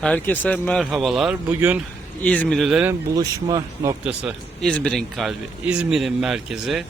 Herkese merhabalar. Bugün İzmirlilerin buluşma noktası, İzmir'in kalbi, İzmir'in merkezi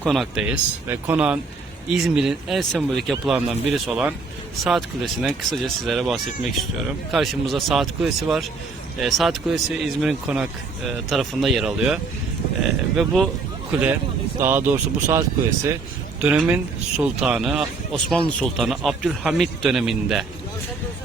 konaktayız. Ve konağın İzmir'in en sembolik yapılarından birisi olan Saat Kulesi'nden kısaca sizlere bahsetmek istiyorum. Karşımızda Saat Kulesi var. Ee, Saat Kulesi İzmir'in konak e, tarafında yer alıyor. Ee, ve bu kule, daha doğrusu bu Saat Kulesi dönemin sultanı, Osmanlı Sultanı Abdülhamit döneminde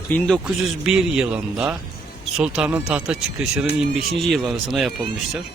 1901 yılında sultanın tahta çıkışının 25. yıl anısına yapılmıştır.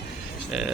Ee,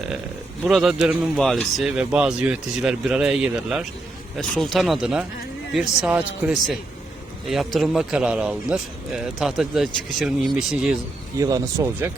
burada dönemin valisi ve bazı yöneticiler bir araya gelirler ve sultan adına bir saat kulesi yaptırılma kararı alınır. Ee, tahta çıkışının 25. yıl, anısı olacak.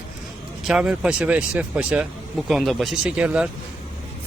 Kamil Paşa ve Eşref Paşa bu konuda başı çekerler.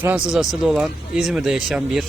Fransız asıllı olan İzmir'de yaşayan bir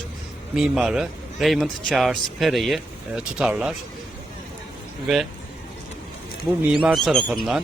mimarı Raymond Charles Perret'i e, tutarlar ve bu mimar tarafından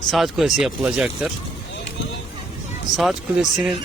saat kulesi yapılacaktır. Saat kulesinin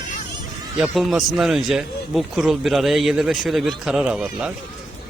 yapılmasından önce bu kurul bir araya gelir ve şöyle bir karar alırlar.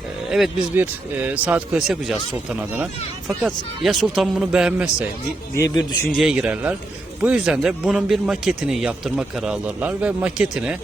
Ee, Evet biz bir e, saat kulesi yapacağız sultan adına. Fakat ya sultan bunu beğenmezse di- diye bir düşünceye girerler. Bu yüzden de bunun bir maketini yaptırma kararı alırlar ve maketini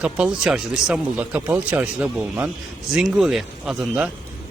Kapalı Çarşı'da İstanbul'da Kapalı Çarşı'da bulunan Zinguli adında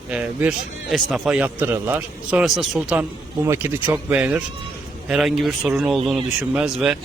bir esnafa yaptırırlar. Sonrasında sultan bu maketi çok beğenir. Herhangi bir sorun olduğunu düşünmez ve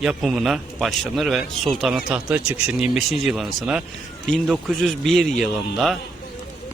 yapımına başlanır ve sultanın tahta çıkışının 25. yıl anısına 1901 yılında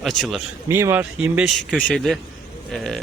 açılır. Mimar 25 köşeli e,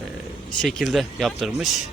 şekilde yaptırmış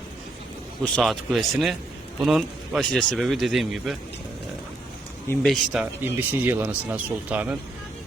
bu saat kulesini. Bunun başlıca sebebi dediğim gibi e, 25 ta 25. yıl anısına sultanın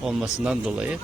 olmasından dolayı.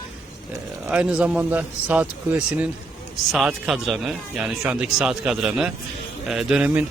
E, aynı zamanda saat kulesinin saat kadranı yani şu andaki saat kadranı e, dönemin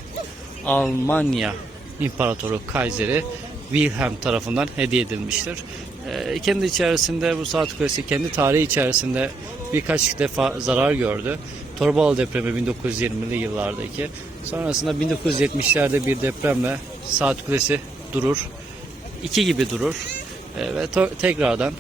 Almanya İmparatoru Kaiseri Wilhelm tarafından hediye edilmiştir. E, kendi içerisinde bu saat kulesi kendi tarihi içerisinde birkaç defa zarar gördü. Torbalı depremi 1920'li yıllardaki. Sonrasında 1970'lerde bir depremle saat kulesi durur. iki gibi durur. E, ve tekrardan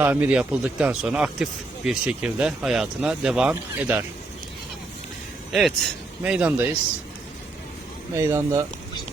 tamir yapıldıktan sonra aktif bir şekilde hayatına devam eder. Evet, meydandayız. Meydanda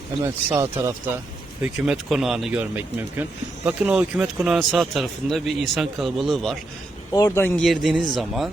hemen sağ tarafta hükümet konağını görmek mümkün. Bakın o hükümet konağının sağ tarafında bir insan kalabalığı var. Oradan girdiğiniz zaman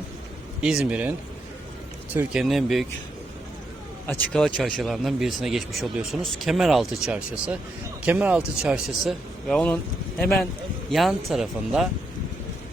İzmir'in Türkiye'nin en büyük açık hava çarşılarından birisine geçmiş oluyorsunuz. Kemeraltı Çarşısı. Kemeraltı Çarşısı ve onun hemen yan tarafında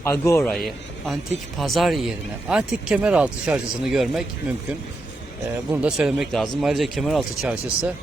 Agora'yı, antik pazar yerine, antik Kemeraltı Çarşısı'nı görmek mümkün. Ee, bunu da söylemek lazım. Ayrıca Kemeraltı Çarşısı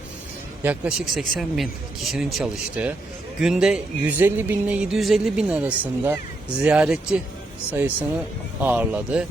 yaklaşık 80 bin kişinin çalıştığı, günde 150 bin ile 750 bin arasında ziyaretçi sayısını ağırladı.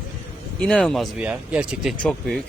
İnanılmaz bir yer. Gerçekten çok büyük.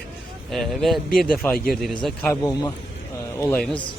Ee, ve bir defa girdiğinizde kaybolma e, olayınız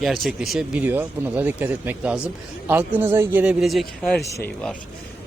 gerçekleşebiliyor. Buna da dikkat etmek lazım. Aklınıza gelebilecek her şey var.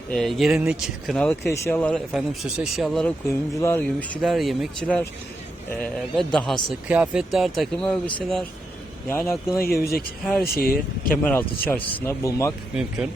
Ee, gelinlik, kınalık eşyaları, efendim süs eşyaları, kuyumcular, gümüşçüler, yemekçiler e, ve dahası, kıyafetler, takım elbiseler. Yani aklına gelebilecek her şeyi Kemeraltı Çarşısı'nda bulmak mümkün.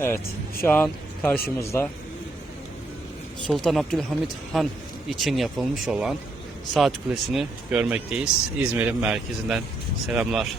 Evet, şu an karşımızda Sultan Abdülhamit Han için yapılmış olan Saat Kulesi'ni görmekteyiz. İzmir'in merkezinden selamlar.